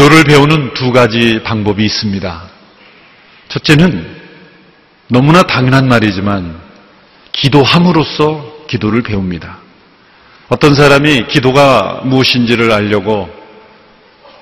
기도를 배우는 두 가지 방법이 있습니다. 첫째는 너무나 당연한 말이지만 기도함으로써 기도를 배웁니다. 어떤 사람이 기도가 무엇인지를 알려고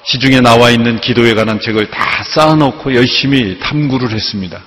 시중에 나와 있는 기도에 관한 책을 다 쌓아놓고 열심히 탐구를 했습니다.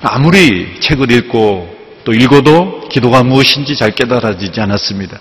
아무리 책을 읽고 또 읽어도 기도가 무엇인지 잘 깨달아지지 않았습니다.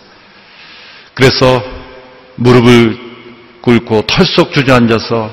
그래서 무릎을 꿇고 털썩 주저앉아서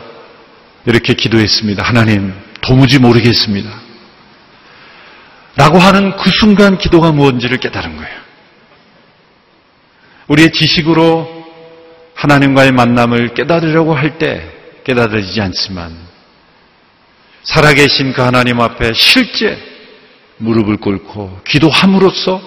이렇게 기도했습니다. 하나님, 도무지 모르겠습니다. 라고 하는 그 순간 기도가 무엇인지를 깨달은 거예요. 우리의 지식으로 하나님과의 만남을 깨달으려고 할 때 깨달아지지 않지만 살아계신 그 하나님 앞에 실제 무릎을 꿇고 기도함으로써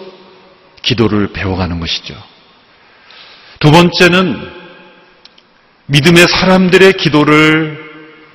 기도를 배워가는 것이죠. 두 번째는 믿음의 사람들의 기도를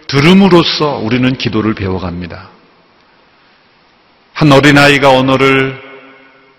들음으로써 우리는 기도를 배워갑니다. 한 어린아이가 언어를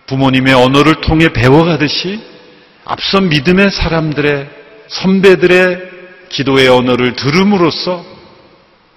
부모님의 언어를 통해 배워가듯이 앞선 믿음의 사람들의 선배들의 기도의 언어를 들음으로써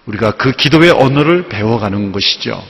우리가 그 기도의 언어를 배워가는 것이죠.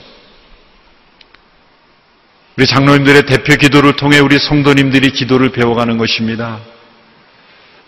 우리 장로님들의 대표 기도를 통해 우리 성도님들이 기도를 배워가는 것입니다.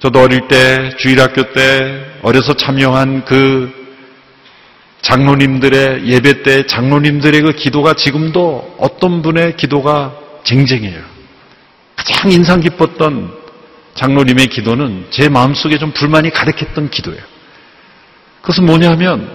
저도 어릴 때 주일학교 때 어려서 참여한 그 장로님들의 예배 때 장로님들의 그 기도가 지금도 어떤 분의 기도가 쟁쟁해요. 가장 인상 깊었던 장로님의 기도는 제 마음속에 좀 불만이 가득했던 기도예요. 그것은 뭐냐면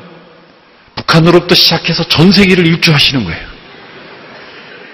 북한으로부터 시작해서 전 세계를 일주하시는 거예요.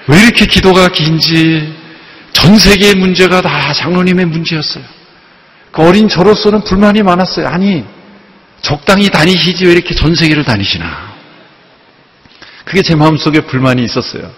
왜 이렇게 기도가 긴지 전 세계의 문제가 다 장로님의 문제였어요. 그 어린 저로서는 불만이 많았어요. 아니 적당히 다니시지 왜 이렇게 전 세계를 다니시나. 그게 제 마음속에 불만이 있었어요.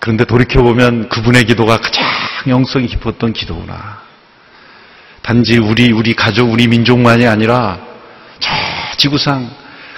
그런데 돌이켜보면 그분의 기도가 가장 영성이 깊었던 기도구나. 단지 우리, 우리 가족, 우리 민족만이 아니라 저 지구상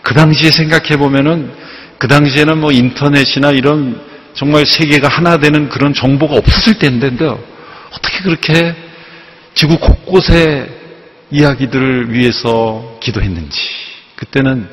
그 당시에 생각해보면은 그 당시에는 뭐 인터넷이나 이런 정말 세계가 하나 되는 그런 정보가 없었을 때인데요. 어떻게 그렇게 지구 곳곳에 이야기들을 위해서 기도했는지 그때는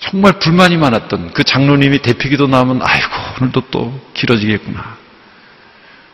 정말 불만이 많았던 그 장로님이 대피기도 나오면 아이고 오늘도 또 길어지겠구나.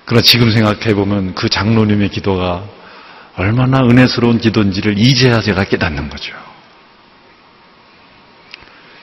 그러나 지금 생각해 보면 그 장로님의 기도가 얼마나 은혜스러운 기도인지를 이제야 제가 깨닫는 거죠.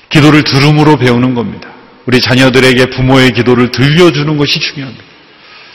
기도를 들음으로 배우는 겁니다. 우리 자녀들에게 부모의 기도를 들려주는 것이 중요합니다.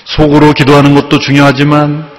속으로 기도하는 것도 중요하지만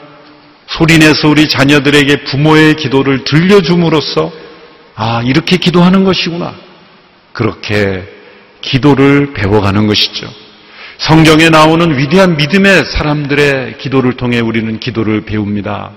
소리내서 우리 자녀들에게 부모의 기도를 들려줌으로써 아, 이렇게 기도하는 것이구나. 그렇게 기도를 배워가는 것이죠. 성경에 나오는 위대한 믿음의 사람들의 기도를 통해 우리는 기도를 배웁니다.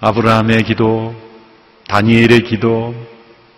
아브라함의 기도, 다니엘의 기도,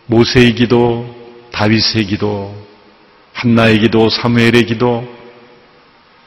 모세의 기도, 다윗의 기도, 한나의 기도, 사무엘의 기도,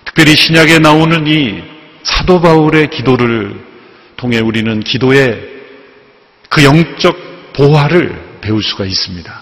특별히 신약에 나오는 이 사도 바울의 기도를 통해 우리는 기도의 그 영적 보화를 배울 수가 있습니다.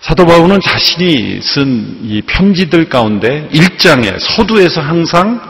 사도 바울은 자신이 쓴 이 편지들 가운데 1장에 서두에서 항상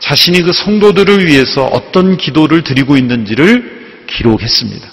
자신이 그 성도들을 위해서 어떤 기도를 드리고 있는지를 기록했습니다.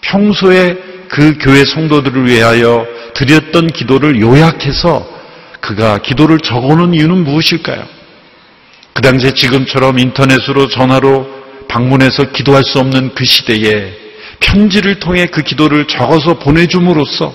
평소에 그 교회 성도들을 위하여 드렸던 기도를 요약해서 그가 기도를 적어놓은 이유는 무엇일까요? 그 당시에 지금처럼 인터넷으로 전화로 방문해서 기도할 수 없는 그 시대에 편지를 통해 그 기도를 적어서 보내줌으로써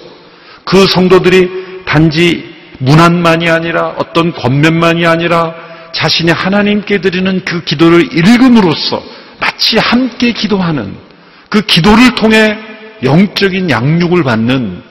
그 성도들이 단지 문안만이 아니라 어떤 권면만이 아니라 자신이 하나님께 드리는 그 기도를 읽음으로써 마치 함께 기도하는 그 기도를 통해 영적인 양육을 받는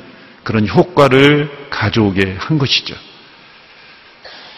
그런 효과를 가져오게 한 것이죠.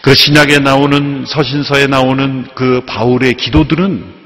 그 신약에 나오는 서신서에 나오는 그 바울의 기도들은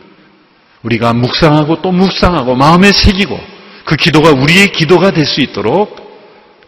우리가 묵상하고 또 묵상하고 마음에 새기고 그 기도가 우리의 기도가 될 수 있도록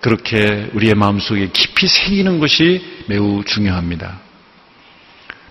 그렇게 우리의 마음속에 깊이 새기는 것이 매우 중요합니다.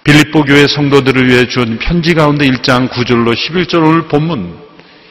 빌립보 교회 성도들을 위해 준 편지 가운데 1장 9절로 11절 오늘 본문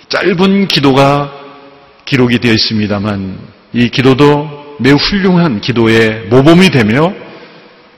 짧은 기도가 기록이 되어 있습니다만 이 기도도 매우 훌륭한 기도의 모범이 되며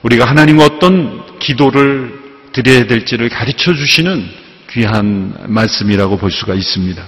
우리가 하나님과 어떤 기도를 드려야 될지를 가르쳐 주시는 귀한 말씀이라고 볼 수가 있습니다.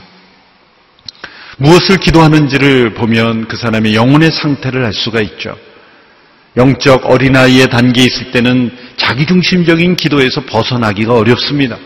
무엇을 기도하는지를 보면 그 사람의 영혼의 상태를 알 수가 있죠. 영적 어린아이의 단계에 있을 때는 자기중심적인 기도에서 벗어나기가 어렵습니다.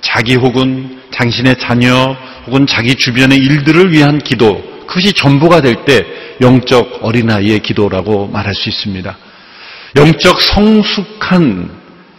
자기 혹은 당신의 자녀 혹은 자기 주변의 일들을 위한 기도, 그것이 전부가 될 때 영적 어린아이의 기도라고 말할 수 있습니다. 영적 성숙한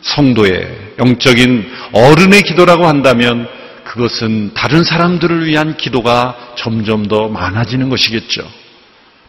성도의 영적인 어른의 기도라고 한다면 그것은 다른 사람들을 위한 기도가 점점 더 많아지는 것이겠죠.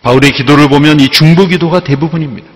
바울의 기도를 보면 이 중보 기도가 대부분입니다.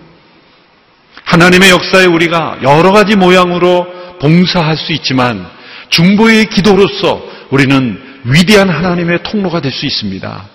하나님의 역사에 우리가 여러 가지 모양으로 봉사할 수 있지만 중보의 기도로서 우리는 위대한 하나님의 통로가 될 수 있습니다.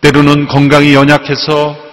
때로는 건강이 연약해서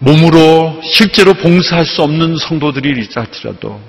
몸으로 실제로 봉사할 수 없는 성도들이 있을지라도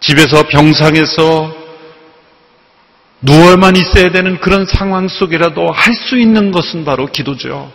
집에서 병상에서 누워만 있어야 되는 그런 상황 속이라도 할 수 있는 것은 바로 기도죠.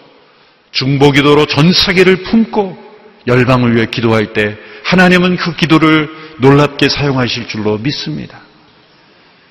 중보기도로 전 세계를 품고 열방을 위해 기도할 때 하나님은 그 기도를 놀랍게 사용하실 줄로 믿습니다.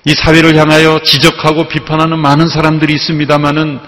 이 사회를 향하여 지적하고 비판하는 많은 사람들이 있습니다만은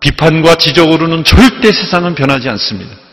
비판과 지적으로는 절대 세상은 변하지 않습니다.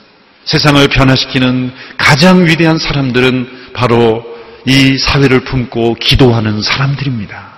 세상을 변화시키는 가장 위대한 사람들은 바로 이 사회를 품고 기도하는 사람들입니다.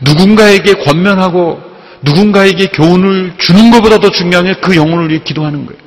누군가에게 권면하고 누군가에게 교훈을 주는 것보다 도 중요한 게 그 영혼을 위해 기도하는 거예요.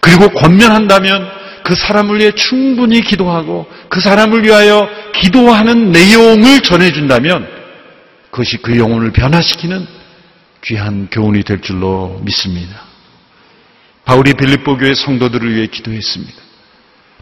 그리고 권면한다면 그 사람을 위해 충분히 기도하고 그 사람을 위하여 기도하는 내용을 전해준다면 그것이 그 영혼을 변화시키는 귀한 교훈이 될 줄로 믿습니다. 바울이 빌립보 교회 성도들을 위해 기도했습니다.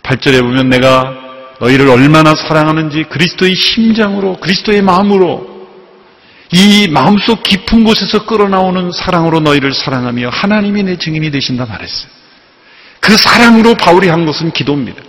8절에 보면 내가 너희를 얼마나 사랑하는지 그리스도의 심장으로 그리스도의 마음으로 이 마음속 깊은 곳에서 끌어나오는 사랑으로 너희를 사랑하며 하나님이 내 증인이 되신다 말했어요. 그 사랑으로 바울이 한 것은 기도입니다.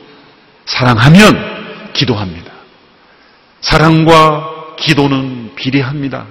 사랑하면 기도합니다. 사랑과 기도는 비례합니다.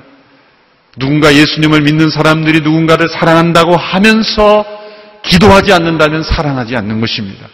누군가 예수님을 믿는 사람들이 누군가를 사랑한다고 하면서 기도하지 않는다면 사랑하지 않는 것입니다.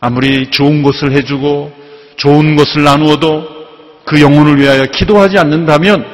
아무리 좋은 것을 해주고 좋은 것을 나누어도 그 영혼을 위하여 기도하지 않는다면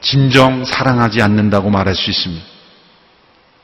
진정 사랑하지 않는다고 말할 수 있습니다.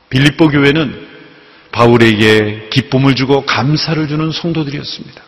빌립보 교회는 바울에게 기쁨을 주고 감사를 주는 성도들이었습니다.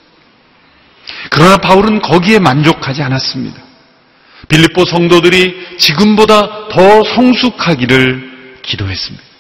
그러나 바울은 거기에 만족하지 않았습니다. 빌립보 성도들이 지금보다 더 성숙하기를 기도했습니다.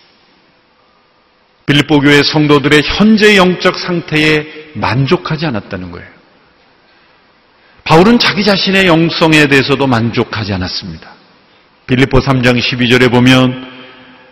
빌립보 교회 성도들의 현재 영적 상태에 만족하지 않았다는 거예요. 바울은 자기 자신의 영성에 대해서도 만족하지 않았습니다. 빌립보 3장 12절에 보면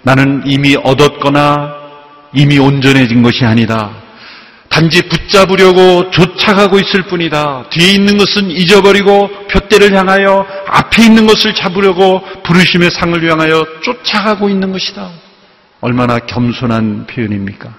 나는 이미 얻었거나 이미 온전해진 것이 아니다. 단지 붙잡으려고 쫓아가고 있을 뿐이다. 뒤에 있는 것은 잊어버리고 표대를 향하여 앞에 있는 것을 잡으려고 부르심의 상을 향하여 쫓아가고 있는 것이다. 얼마나 겸손한 표현입니까?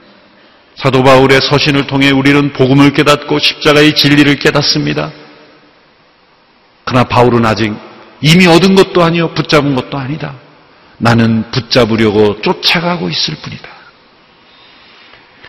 사도 바울의 서신을 통해 우리는 복음을 깨닫고 십자가의 진리를 깨닫습니다. 그러나 바울은 아직 이미 얻은 것도 아니요 붙잡은 것도 아니다. 나는 붙잡으려고 쫓아가고 있을 뿐이다.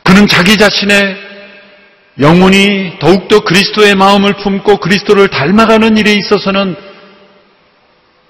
그는 자기 자신의 영혼이 더욱더 그리스도의 마음을 품고 그리스도를 닮아가는 일에 있어서는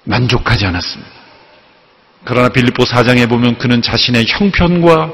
만족하지 않았습니다. 그러나 빌립보 4장에 보면 그는 자신의 형편과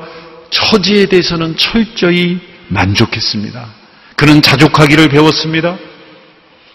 처지에 대해서는 철저히 만족했습니다. 그는 자족하기를 배웠습니다.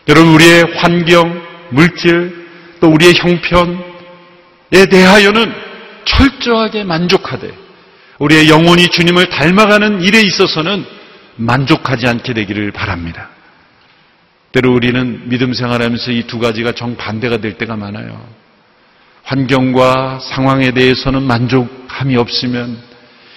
여러분 우리의 환경, 물질, 또 우리의 형편에 대하여는 철저하게 만족하되 우리의 영혼이 주님을 닮아가는 일에 있어서는 만족하지 않게 되기를 바랍니다. 때로 우리는 믿음 생활하면서 이 두 가지가 정반대가 될 때가 많아요. 환경과 상황에 대해서는 만족함이 없으면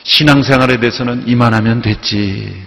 신앙생활에 대해서는 이만하면 됐지.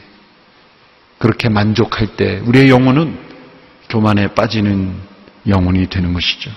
그렇게 만족할 때 우리의 영혼은 교만에 빠지는 영혼이 되는 것이죠.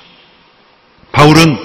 바울은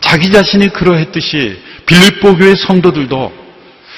자기 자신이 그러했듯이 빌립보 교회 성도들도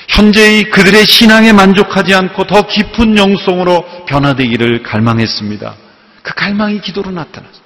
현재의 그들의 신앙에 만족하지 않고 더 깊은 영성으로 변화되기를 갈망했습니다. 그 갈망이 기도로 나타났습니다.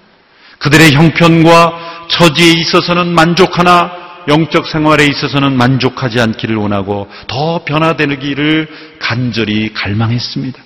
그들의 형편과 처지에 있어서는 만족하나 영적 생활에 있어서는 만족하지 않기를 원하고 더 변화되기를 간절히 갈망했습니다.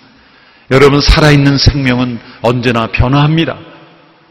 여러분 살아있는 생명은 언제나 변화합니다.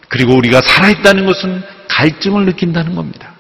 그리고 우리가 살아있다는 것은 갈증을 느낀다는 겁니다.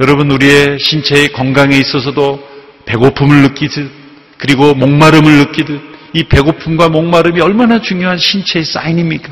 여러분 우리의 신체의 건강에 있어서도 배고픔을 느끼듯 그리고 목마름을 느끼듯 이 배고픔과 목마름이 얼마나 중요한 신체의 사인입니까?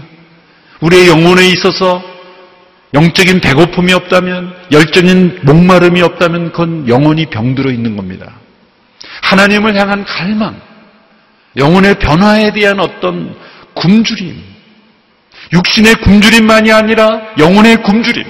우리의 영혼에 있어서 영적인 배고픔이 없다면 열정인 목마름이 없다면 그건 영혼이 병들어 있는 겁니다. 하나님을 향한 갈망, 영혼의 변화에 대한 어떤 굶주림, 육신의 굶주림만이 아니라 영혼의 굶주림,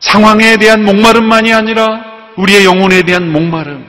상황에 대한 목마름만이 아니라 우리의 영혼에 대한 목마름,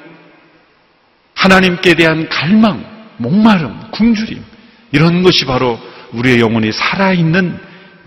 하나님께 대한 갈망, 목마름, 굶주림, 이런 것이 바로 우리의 영혼이 살아있는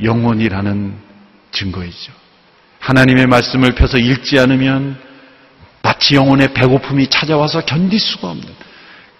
영혼이라는 증거이죠. 하나님의 말씀을 펴서 읽지 않으면 마치 영혼의 배고픔이 찾아와서 견딜 수가 없는.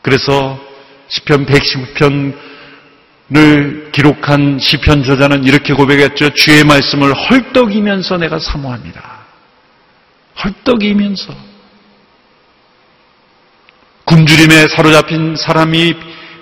그래서 시편 119편을 기록한 시편 저자는 이렇게 고백했죠. 주의 말씀을 헐떡이면서 내가 사모합니다. 헐떡이면서 굶주림에 사로잡힌 사람이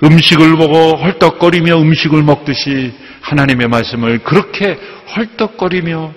음식을 보고 헐떡거리며 음식을 먹듯이 하나님의 말씀을 그렇게 헐떡거리며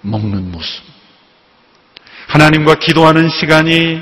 먹는 모습. 하나님과 기도하는 시간이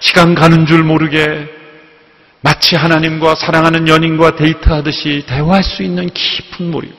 시간 가는 줄 모르게 마치 하나님과 사랑하는 연인과 데이트하듯이 대화할 수 있는 깊은 몰입.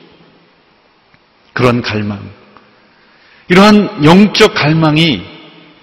그런 갈망. 이러한 영적 갈망이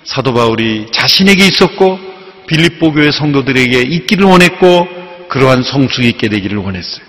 사도 바울이 자신에게 있었고 빌립보 교회 성도들에게 있기를 원했고 그러한 성숙이 있게 되기를 원했어요.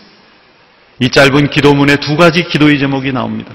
이 짧은 기도문에 두 가지 기도의 제목이 나옵니다.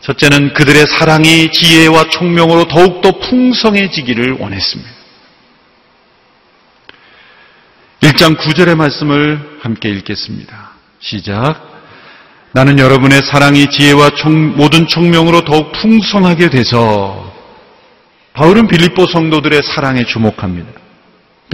첫째는 그들의 사랑이 지혜와 총명으로 더욱더 풍성해지기를 원했습니다. 1장 9절의 말씀을 함께 읽겠습니다. 시작. 나는 여러분의 사랑이 지혜와 총, 모든 총명으로 더욱 풍성하게 돼서 바울은 빌립보 성도들의 사랑에 주목합니다.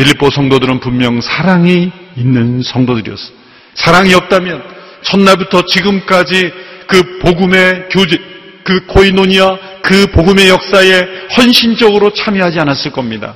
빌립보 성도들은 분명 사랑이 있는 성도들이었어요. 사랑이 없다면 첫날부터 지금까지 그 복음의 교제, 그 코이노니아, 그 복음의 역사에 헌신적으로 참여하지 않았을 겁니다.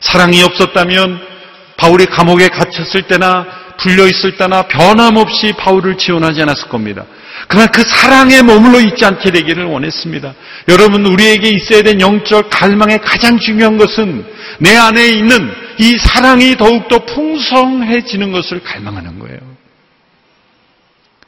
사랑이 없었다면 바울이 감옥에 갇혔을 때나 불려 있을 때나 변함없이 바울을 지원하지 않았을 겁니다. 그러나 그 사랑에 머물러 있지 않게 되기를 원했습니다. 여러분, 우리에게 있어야 된 영적 갈망의 가장 중요한 것은 내 안에 있는 이 사랑이 더욱더 풍성해지는 것을 갈망하는 거예요.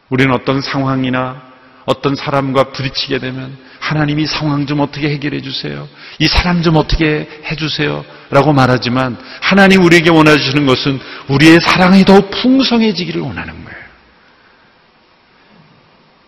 우리는 어떤 상황이나 어떤 사람과 부딪히게 되면 하나님이 상황 좀 어떻게 해결해 주세요. 이 사람 좀 어떻게 해 주세요. 라고 말하지만 하나님 우리에게 원하시는 것은 우리의 사랑이 더 풍성해지기를 원하는 거예요.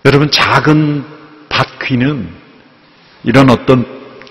여러분 작은 바퀴는 이런 어떤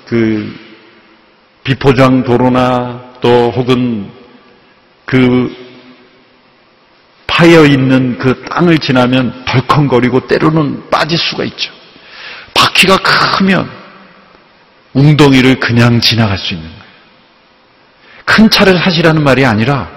그 비포장 도로나 또 혹은 그 파여 있는 그 땅을 지나면 덜컹거리고 때로는 빠질 수가 있죠. 바퀴가 크면 웅덩이를 그냥 지나갈 수 있는 거예요. 큰 차를 사시라는 말이 아니라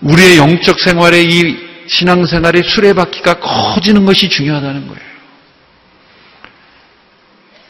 우리의 영적 생활에 이 신앙생활의 수레바퀴가 커지는 것이 중요하다는 거예요.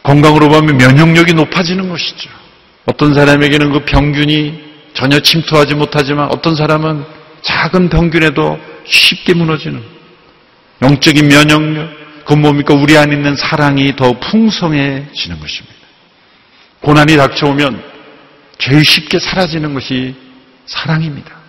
건강으로 보면 면역력이 높아지는 것이죠. 어떤 사람에게는 그 병균이 전혀 침투하지 못하지만 어떤 사람은 작은 병균에도 쉽게 무너지는 영적인 면역력, 그 뭡니까? 우리 안에 있는 사랑이 더 풍성해지는 것입니다. 고난이 닥쳐오면 제일 쉽게 사라지는 것이 사랑입니다.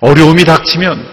어려움이 닥치면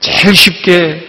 제일 쉽게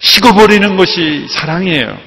식어버리는 것이 사랑이에요.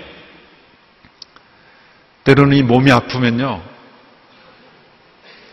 때로는 이 몸이 아프면요.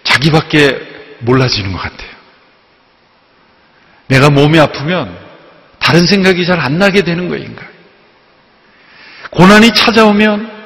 자기밖에 몰라지는 것 같아요. 내가 몸이 아프면 다른 생각이 잘 안 나게 되는 인간. 고난이 찾아오면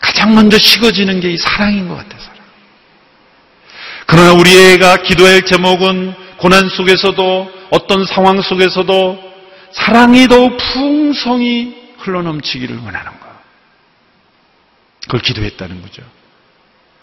가장 먼저 식어지는 게 이 사랑인 것 같아요, 사랑. 그러나 우리가 기도할 제목은 고난 속에서도 어떤 상황 속에서도 사랑이 더욱 풍성히 흘러넘치기를 원하는 것. 그걸 기도했다는 거죠.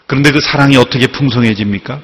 그런데 그 사랑이 어떻게 풍성해집니까?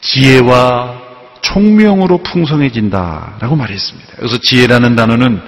지혜와 총명으로 풍성해진다라고 말했습니다. 그래서 지혜라는 단어는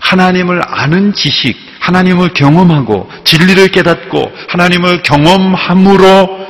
하나님을 아는 지식, 하나님을 경험하고 진리를 깨닫고 하나님을 경험함으로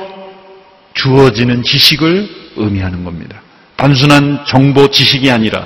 주어지는 지식을 의미하는 겁니다. 단순한 정보 지식이 아니라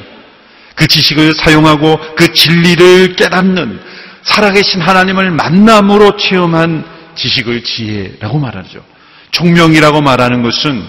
그 지식을 사용하고 그 진리를 깨닫는 살아계신 하나님을 만남으로 체험한 지식을 지혜라고 말하죠. 총명이라고 말하는 것은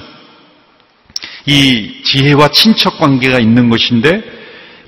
이 지혜와 친척 관계가 있는 것인데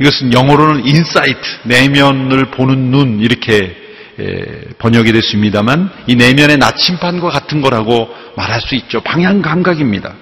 이것은 영어로는 insight, 내면을 보는 눈 이렇게 번역이 됐습니다만 이 내면의 나침판과 같은 거라고 말할 수 있죠. 방향 감각입니다.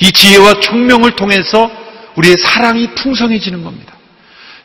이 지혜와 총명을 통해서 우리의 사랑이 풍성해지는 겁니다.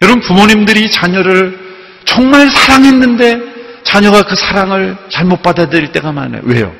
여러분 부모님들이 자녀를 정말 사랑했는데 자녀가 그 사랑을 잘못 받아들일 때가 많아요. 왜요?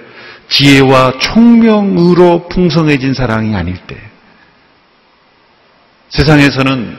지혜와 총명으로 풍성해진 사랑이 아닐 때. 세상에서는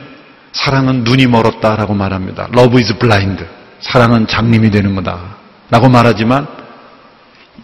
사랑은 눈이 멀었다라고 말합니다. Love is blind. 사랑은 장님이 되는 거다. 라고 말하지만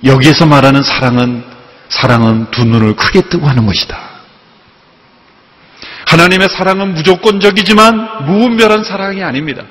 여기에서 말하는 사랑은 사랑은 두 눈을 크게 뜨고 하는 것이다. 하나님의 사랑은 무조건적이지만 무분별한 사랑이 아닙니다.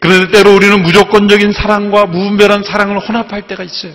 그런데 때로 우리는 무조건적인 사랑과 무분별한 사랑을 혼합할 때가 있어요.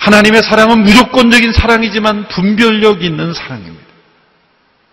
하나님의 사랑은 무조건적인 사랑이지만 분별력 있는 사랑입니다.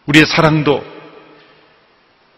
우리의 사랑도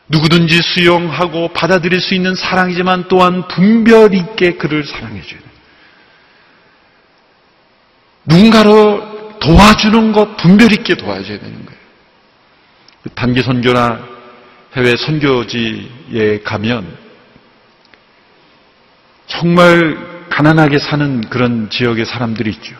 누구든지 수용하고 받아들일 수 있는 사랑이지만 또한 분별 있게 그를 사랑해줘야 돼요. 누군가를 도와주는 것 분별 있게 도와줘야 되는 거예요. 단기 선교나 해외 선교지에 가면 정말 가난하게 사는 그런 지역의 사람들이 있죠.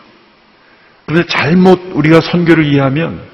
그런데 잘못 우리가 선교를 이해하면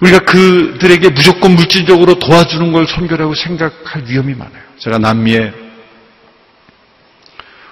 우리가 그들에게 무조건 물질적으로 도와주는 걸 선교라고 생각할 위험이 많아요. 제가 남미에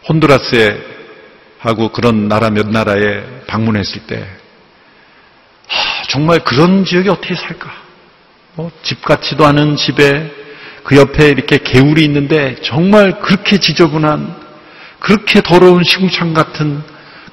혼두라스에 하고 그런 나라 몇 나라에 방문했을 때 하, 정말 그런 지역이 어떻게 살까? 뭐 집 같지도 않은 집에 그 옆에 이렇게 개울이 있는데 정말 그렇게 지저분한 그렇게 더러운 시궁창 같은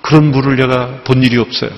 그런 물을 내가 본 일이 없어요.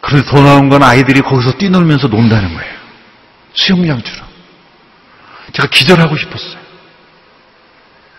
그래서 더 나은 건 아이들이 거기서 뛰놀면서 논다는 거예요. 수영장처럼. 제가 기절하고 싶었어요.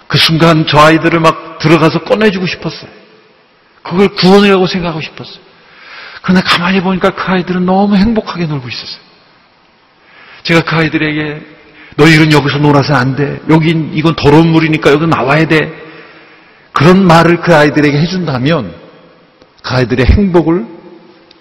그 순간 저 아이들을 막 들어가서 꺼내주고 싶었어요. 그걸 구원이라고 생각하고 싶었어요. 그런데 가만히 보니까 그 아이들은 너무 행복하게 놀고 있었어요. 제가 그 아이들에게 너희는 여기서 놀아서 안 돼. 여긴 이건 더러운 물이니까 여기 나와야 돼. 그런 말을 그 아이들에게 해준다면 그 아이들의 행복을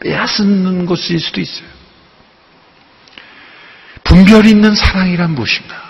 빼앗는 것일 수도 있어요. 분별 있는 사랑이란 무엇인가?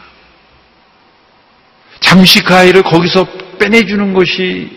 잠시 그 아이를 거기서 빼내주는 것이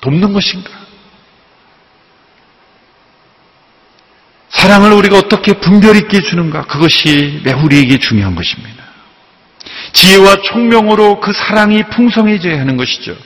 돕는 것인가? 사랑을 우리가 어떻게 분별 있게 주는가? 그것이 매우 우리에게 중요한 것입니다. 지혜와 총명으로 그 사랑이 풍성해져야 하는 것이죠.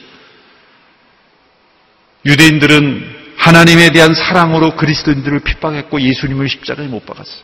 유대인들은 하나님에 대한 사랑으로 그리스도인들을 핍박했고 예수님을 십자가에 못 박았어요.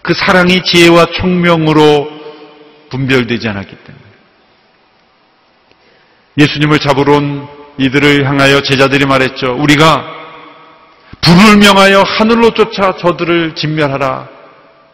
그 사랑이 지혜와 총명으로 분별되지 않았기 때문에. 예수님을 잡으러 온 이들을 향하여 제자들이 말했죠. 우리가 불을 명하여 하늘로 쫓아 저들을 진멸하라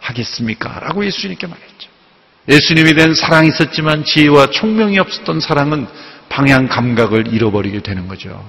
하겠습니까? 라고 예수님께 말했죠. 예수님에 대한 사랑이 있었지만 지혜와 총명이 없었던 사랑은 방향 감각을 잃어버리게 되는 거죠.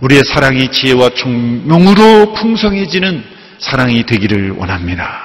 우리의 사랑이 지혜와 총명으로 풍성해지는 사랑이 되기를 원합니다.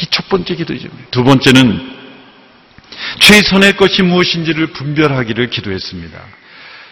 이 첫 번째 기도죠. 두 번째는 최선의 것이 무엇인지를 분별하기를 기도했습니다.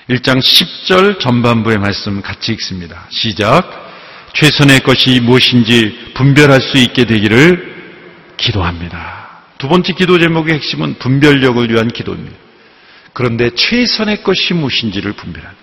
1장 10절 전반부의 말씀 같이 읽습니다. 시작. 최선의 것이 무엇인지 분별할 수 있게 되기를 기도합니다. 두 번째 기도 제목의 핵심은 분별력을 위한 기도입니다. 그런데 최선의 것이 무엇인지를 분별합니다.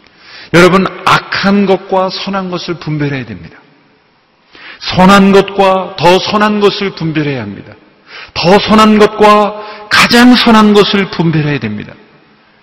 여러분, 악한 것과 선한 것을 분별해야 됩니다. 선한 것과 더 선한 것을 분별해야 합니다. 더 선한 것과 가장 선한 것을 분별해야 됩니다.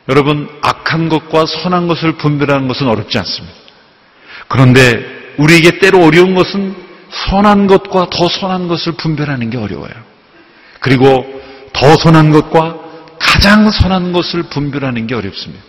여러분, 악한 것과 선한 것을 분별하는 것은 어렵지 않습니다. 그런데 우리에게 때로 어려운 것은 선한 것과 더 선한 것을 분별하는 게 어려워요. 그리고 더 선한 것과 가장 선한 것을 분별하는 게 어렵습니다.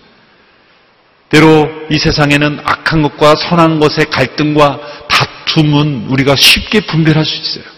때로 이 세상에는 악한 것과 선한 것의 갈등과 다툼은 우리가 쉽게 분별할 수 있어요.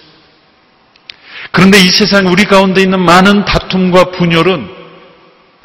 그런데 이 세상 우리 가운데 있는 많은 다툼과 분열은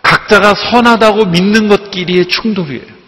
각자가 선하다고 믿는 것끼리의 충돌이에요.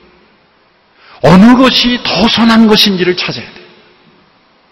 어느 것이 더 선한 것인지를 찾아야 돼요.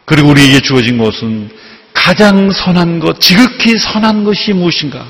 그리고 우리에게 주어진 것은 가장 선한 것, 지극히 선한 것이 무엇인가?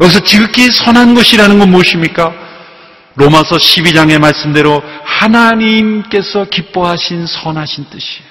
여기서 지극히 선한 것이라는 건 무엇입니까? 로마서 12장의 말씀대로 하나님께서 기뻐하신 선하신 뜻이에요.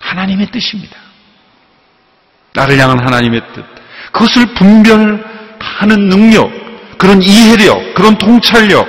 하나님의 뜻입니다. 나를 향한 하나님의 뜻. 그것을 분별하는 능력, 그런 이해력, 그런 통찰력,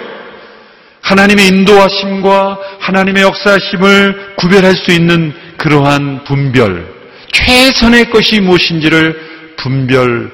하나님의 인도하심과 하나님의 역사심을 구별할 수 있는 그러한 분별, 최선의 것이 무엇인지를 분별하는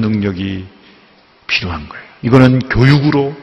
능력이 필요한 거예요. 이거는 교육으로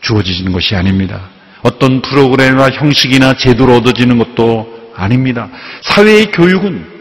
주어지는 것이 아닙니다. 어떤 프로그램이나 형식이나 제도로 얻어지는 것도 아닙니다. 사회의 교육은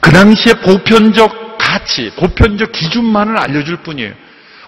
그 당시에 보편적 가치, 보편적 기준만을 알려줄 뿐이에요.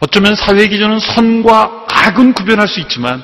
어쩌면 사회 기준은 선과 악은 구별할 수 있지만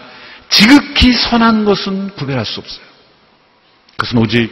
지극히 선한 것은 구별할 수 없어요. 그것은 오직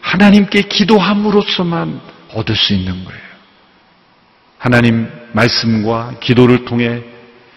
하나님께 기도함으로써만 얻을 수 있는 거예요. 하나님 말씀과 기도를 통해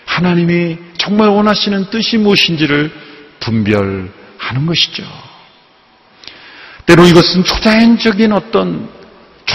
하나님이 정말 원하시는 뜻이 무엇인지를 분별하는 것이죠. 때로 이것은 초자연적인 어떤 초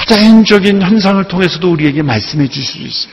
자연적인 현상을 통해서도 우리에게 말씀해 주실 수 있어요.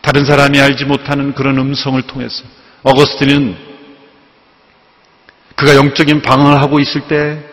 다른 사람이 알지 못하는 그런 음성을 통해서 어거스틴은 그가 영적인 방황을 하고 있을 때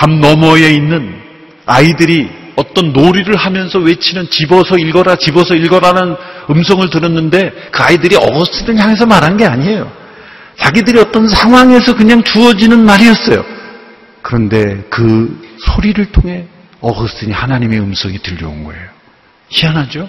담 너머에 있는 아이들이 어떤 놀이를 하면서 외치는 집어서 읽어라, 집어서 읽어라는 음성을 들었는데 그 아이들이 어거스틴을 향해서 말한 게 아니에요. 자기들이 어떤 상황에서 그냥 주어지는 말이었어요. 그런데 그 소리를 통해 어거스틴이 하나님의 음성이 들려온 거예요. 희한하죠?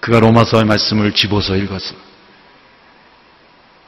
그가 로마서의 말씀을 집어서 읽어서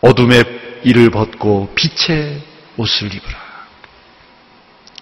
어둠의 일을 벗고 빛의 옷을 입으라.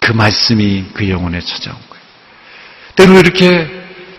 그 말씀이 그 영혼에 찾아온 거예요. 때로 이렇게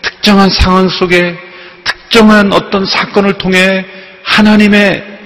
특정한 상황 속에 특정한 어떤 사건을 통해 하나님의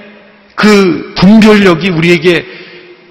그 분별력이 우리에게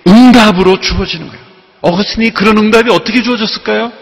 응답으로 주어지는 거예요. 어거스틴이 그런 응답이 어떻게 주어졌을까요?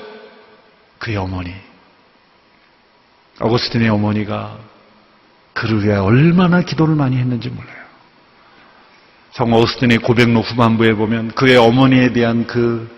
그의 어머니. 어거스틴의 어머니가 그를 위해 얼마나 기도를 많이 했는지 몰라요. 성 어거스틴의 고백록 후반부에 보면 그의 어머니에 대한 그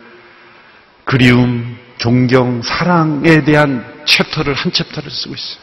그리움, 존경, 사랑에 대한 챕터를 한 챕터를 쓰고 있어요.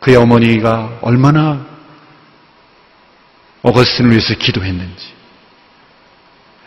그의 어머니가 얼마나 어거스틴을 위해서 기도했는지.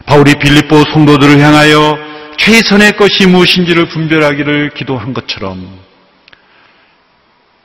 바울이 빌립보 성도들을 향하여 최선의 것이 무엇인지를 분별하기를 기도한 것처럼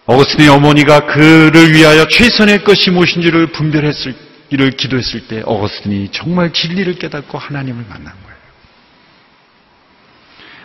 어거스틴의 어머니가 그를 위하여 최선의 것이 무엇인지를 분별했을 이를 기도했을 때 어거스틴이 정말 진리를 깨닫고 하나님을 만난 거예요.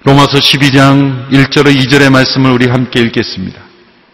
로마서 12장 1절의 2절의 말씀을 우리 함께 읽겠습니다.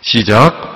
시작.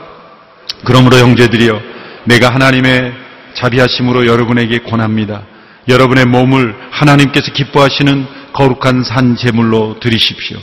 그러므로 형제들이여 내가 하나님의 자비하심으로 여러분에게 권합니다. 여러분의 몸을 하나님께서 기뻐하시는 거룩한 산 제물로 드리십시오.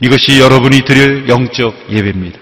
이것이 여러분이 드릴 영적 예배입니다.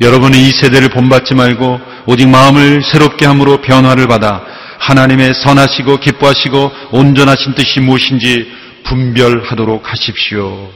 여러분은 이 세대를 본받지 말고 오직 마음을 새롭게 함으로 변화를 받아 하나님의 선하시고 기뻐하시고 온전하신 뜻이 무엇인지 분별하도록 하십시오.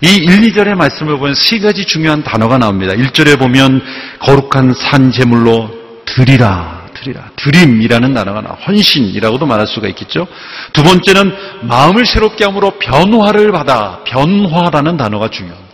이 1, 2절의 말씀을 보면 세 가지 중요한 단어가 나옵니다. 1절에 보면 거룩한 산 제물로 드리라. 드리라. 드림이라는 단어가 나와. 헌신이라고도 말할 수가 있겠죠. 두 번째는 마음을 새롭게 함으로 변화를 받아. 변화라는 단어가 중요합니다.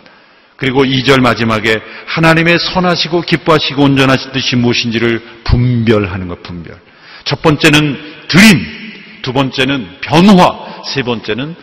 그리고 2절 마지막에 하나님의 선하시고 기뻐하시고 온전하신 뜻이 무엇인지를 분별하는 것, 분별. 첫 번째는 드림, 두 번째는 변화, 세 번째는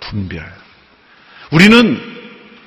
분별. 우리는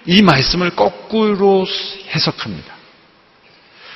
이 말씀을 거꾸로 해석합니다.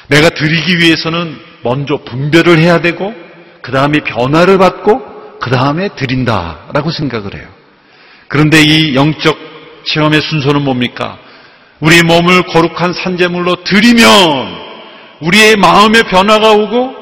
내가 드리기 위해서는 먼저 분별을 해야 되고, 그 다음에 변화를 받고, 그 다음에 드린다라고 생각을 해요. 그런데 이 영적 체험의 순서는 뭡니까? 우리 몸을 거룩한 산재물로 드리면 우리의 마음의 변화가 오고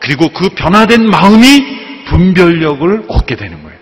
그리고 그 변화된 마음이 분별력을 얻게 되는 거예요.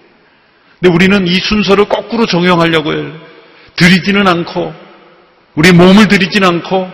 근데 우리는 이 순서를 거꾸로 적용하려고 해요. 드리지는 않고 우리 몸을 드리지는 않고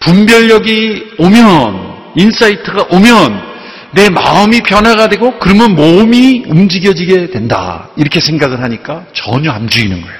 분별력이 오면 insight가 오면 내 마음이 변화가 되고 그러면 몸이 움직여지게 된다. 이렇게 생각을 하니까 전혀 안 죽이는 거예요.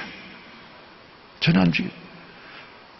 전혀 안 죽여요.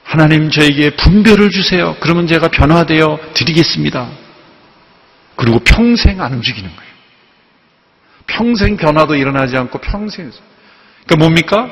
하나님 저에게 분별을 주세요. 그러면 제가 변화되어 드리겠습니다. 그리고 평생 안 움직이는 거예요. 평생 변화도 일어나지 않고 평생. 그러니까 뭡니까?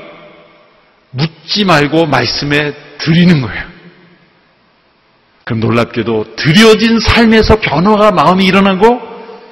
묻지 말고 말씀에 드리는 거예요. 그럼 놀랍게도 드려진 삶에서 변화가 마음이 일어나고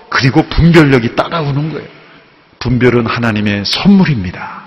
그리고 분별력이 따라오는 거예요. 분별은 하나님의 선물입니다.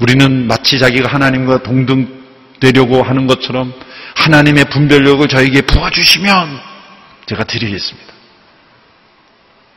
우리는 마치 자기가 하나님과 동등되려고 하는 것처럼 하나님의 분별력을 저에게 부어주시면 제가 드리겠습니다.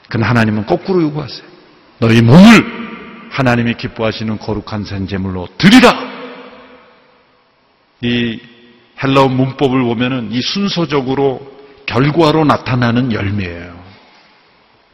그럼 하나님은 거꾸로 요구하세요. 너희 몸을 하나님이 기뻐하시는 거룩한 산재물로 드리라! 이 헬라어 문법을 보면은 이 순서적으로 결과로 나타나는 열매예요.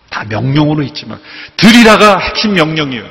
다 명령으로 있지만 드리라가 핵심 명령이에요.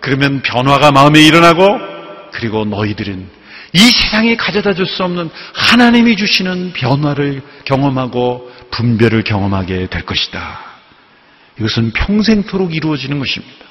그러면 변화가 마음에 일어나고 그리고 너희들은 이 세상에 가져다 줄 수 없는 하나님이 주시는 변화를 경험하고 분별을 경험하게 될 것이다. 이것은 평생토록 이루어지는 것입니다.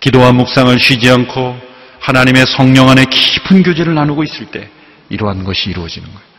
기도와 묵상을 쉬지 않고 하나님의 성령 안에 깊은 교제를 나누고 있을 때 이러한 것이 이루어지는 거예요.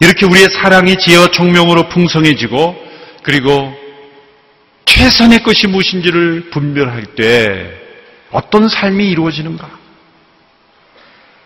이렇게 우리의 사랑이 지혜와 총명으로 풍성해지고 그리고 최선의 것이 무엇인지를 분별할 때 어떤 삶이 이루어지는가?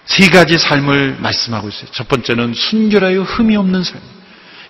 세 가지 삶을 말씀하고 있어요. 첫 번째는 순결하여 흠이 없는 삶.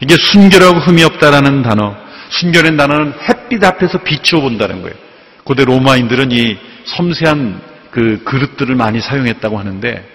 이게 순결하고 흠이 없다라는 단어, 순결한 단어는 햇빛 앞에서 비추어 본다는 거예요. 고대 로마인들은 이 섬세한 그 그릇들을 많이 사용했다고 하는데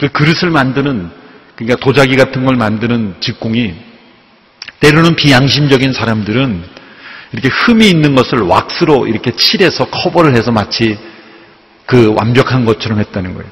그 그릇을 만드는 그러니까 도자기 같은 걸 만드는 직공이 때로는 비양심적인 사람들은 이렇게 흠이 있는 것을 왁스로 이렇게 칠해서 커버를 해서 마치 그 완벽한 것처럼 했다는 거예요.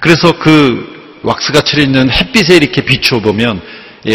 그래서 그 왁스가 칠해있는 햇빛에 이렇게 비추어 보면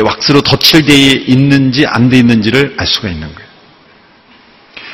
왁스로 덧칠되어 있는지 안 돼 있는지를 알 수가 있는 거예요.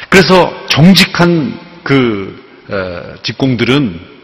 그래서 정직한 그 어, 직공들은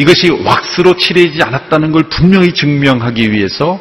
이것이 왁스로 칠해지지 않았다는 걸 분명히 증명하기 위해서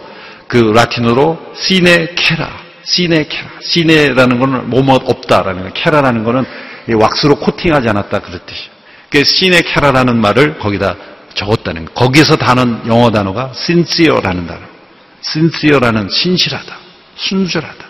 그 라틴어로 시네 케라, 시네 케라, 시네라는 것은 뭐뭐 없다라는 거예요. 케라라는 것은 왁스로 코팅하지 않았다 그런 뜻이에요. 그 시네 케라라는 말을 거기다 적었다는 거예요. 거기에서 단은 영어 단어가 sincera라는 단어. sincera라는 신실하다, 순절하다.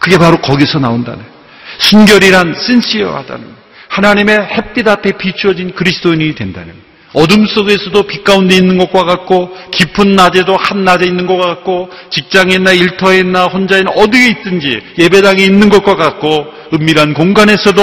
그게 바로 거기서 나온다는 거예요. 순결이란 sincere하다는 거예요. 하나님의 햇빛 앞에 비추어진 그리스도인이 된다는 거예요. 어둠 속에서도 빛 가운데 있는 것과 같고 깊은 낮에도 한낮에 있는 것과 같고 직장에 있나 일터에 있나 혼자 있나 어디에 있든지 예배당에 있는 것과 같고 은밀한 공간에서도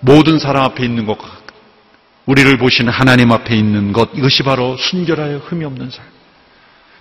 모든 사람 앞에 있는 것과 같고 우리를 보시는 하나님 앞에 있는 것 이것이 바로 순결하여 흠이 없는 삶.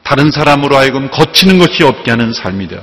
다른 사람으로 하여금 거치는 것이 없게 하는 삶이다.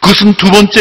그것은 두 번째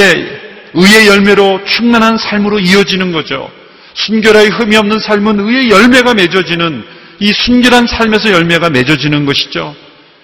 의의 열매로 충만한 삶으로 이어지는 거죠. 순결하여 흠이 없는 삶은 의의 열매가 맺어지는 이 순결한 삶에서 열매가 맺어지는 것이죠.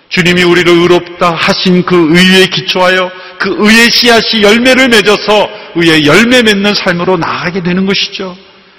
주님이 우리를 의롭다 하신 그 의에 기초하여 그 의의 씨앗이 열매를 맺어서 의의 열매 맺는 삶으로 나아가게 되는 것이죠.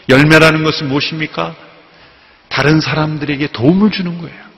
열매라는 것은 무엇입니까? 다른 사람들에게 도움을 주는 거예요.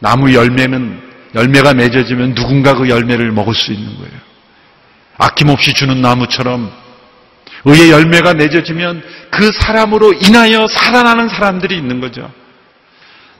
나무 열매는 열매가 맺어지면 누군가 그 열매를 먹을 수 있는 거예요. 아낌없이 주는 나무처럼 의의 열매가 맺어지면 그 사람으로 인하여 살아나는 사람들이 있는 거죠.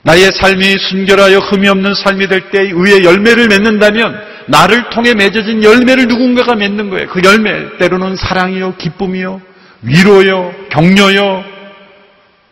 나의 삶이 순결하여 흠이 없는 삶이 될 때 의의 열매를 맺는다면 나를 통해 맺어진 열매를 누군가가 맺는 거예요. 그 열매 때로는 사랑이요, 기쁨이요, 위로요, 격려요,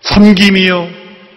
섬김이요,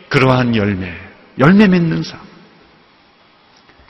그러한 열매, 열매 맺는 삶.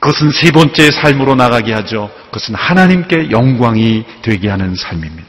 그것은 세 번째 삶으로 나가게 하죠. 그것은 하나님께 영광이 되게 하는 삶입니다.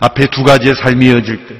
앞에 두 가지의 삶이 이어질 때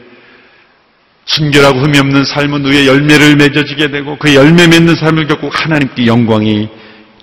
순결하고 흠이 없는 삶은 의의 열매를 맺어지게 되고 그 열매 맺는 삶을 겪고 하나님께 영광이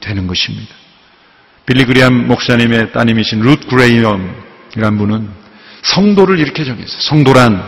되는 것입니다. 빌리 그리암 목사님의 따님이신 룻 그레이엄이란 분은 성도를 이렇게 정했어요. 성도란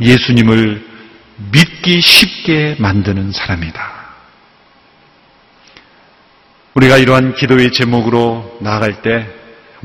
예수님을 믿기 쉽게 만드는 사람이다. 우리가 이러한 기도의 제목으로 나아갈 때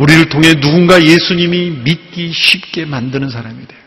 우리를 통해 누군가 예수님이 믿기 쉽게 만드는 사람이 돼요.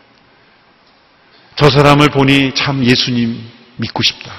저 사람을 보니 참 예수님 믿고 싶다.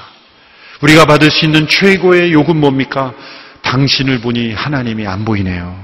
우리가 받을 수 있는 최고의 욕은 뭡니까? 당신을 보니 하나님이 안 보이네요.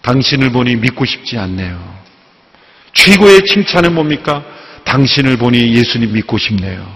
당신을 보니 믿고 싶지 않네요. 최고의 칭찬은 뭡니까? 당신을 보니 예수님 믿고 싶네요.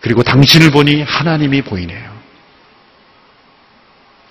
그리고 당신을 보니 하나님이 보이네요.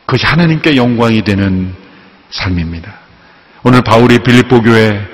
그것이 하나님께 영광이 되는 삶입니다. 오늘 바울이 빌립보 교회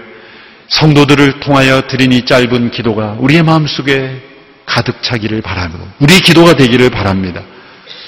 성도들을 통하여 드린 이 짧은 기도가 우리의 마음속에 가득 차기를 바라고 우리 기도가 되기를 바랍니다.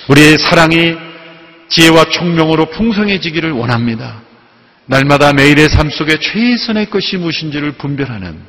우리의 사랑이 지혜와 총명으로 풍성해지기를 원합니다. 날마다 매일의 삶 속에 최선의 것이 무엇인지를 분별하는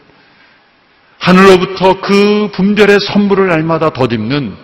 하늘로부터 그 분별의 선물을 날마다 덧입는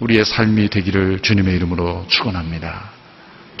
우리의 삶이 되기를 주님의 이름으로 축원합니다.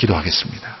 기도하겠습니다.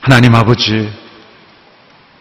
하나님 아버지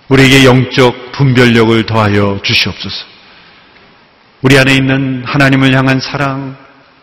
우리에게 영적 분별력을 더하여 주시옵소서. 우리 안에 있는 하나님을 향한 사랑,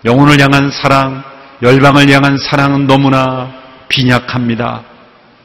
영혼을 향한 사랑, 열방을 향한 사랑은 너무나 빈약합니다.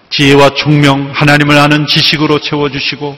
지혜와 총명, 하나님을 아는 지식으로 채워주시고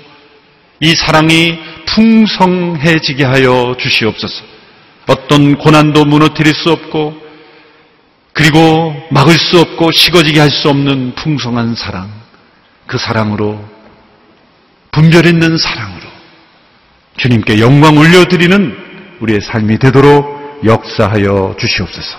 이 사랑이 풍성해지게 하여 주시옵소서. 어떤 고난도 무너뜨릴 수 없고 그리고 막을 수 없고 식어지게 할 수 없는 풍성한 사랑. 그 사랑으로 분별 있는 사랑으로 주님께 영광 올려드리는 우리의 삶이 되도록 역사하여 주시옵소서.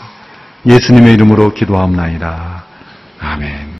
예수님의 이름으로 기도하옵나이다. 아멘.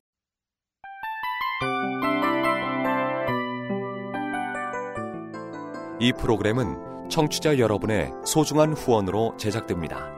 이 프로그램은 청취자 여러분의 소중한 후원으로 제작됩니다.